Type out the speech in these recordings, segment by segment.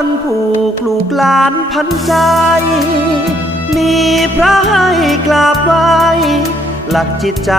านผูกลูกหลานพันใจ มีพระให้กราบไหว้หลักจิตใจ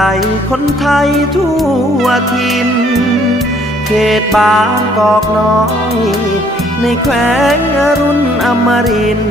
คนไทยทั่วทิน เขตบางกอกน้อย ในแขวงอรุณอมริน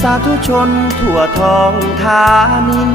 สาธุชนทั่วทองทานิน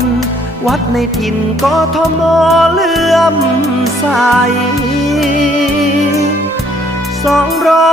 วัดในถิ่นกทมเลื่อมใสสองร้อย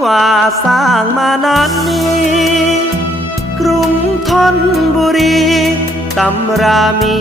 กว่าสร้างมานานนี้ กรุงธนบุรีตำรามี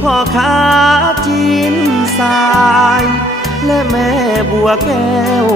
พ่อค้าจีนสาย และแม่บัวแก้ว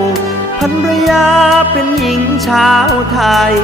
ภรรยาเป็นหญิงชาวไทย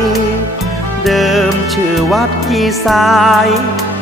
เดิมชื่อวัดยี่สาย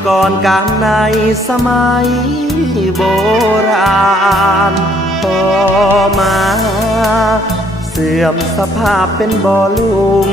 ก่อนการในสมัยโบราณ สื่อมสภาพเป็นบ่อหลุม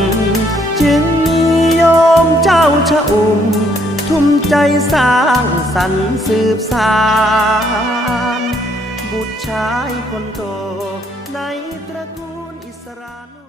จึงนิยมเจ้าชะอุ่ม ทุ่มใจสร้างสรรสืบสารบุตรชายคนโตในตระกูลอิสรานุ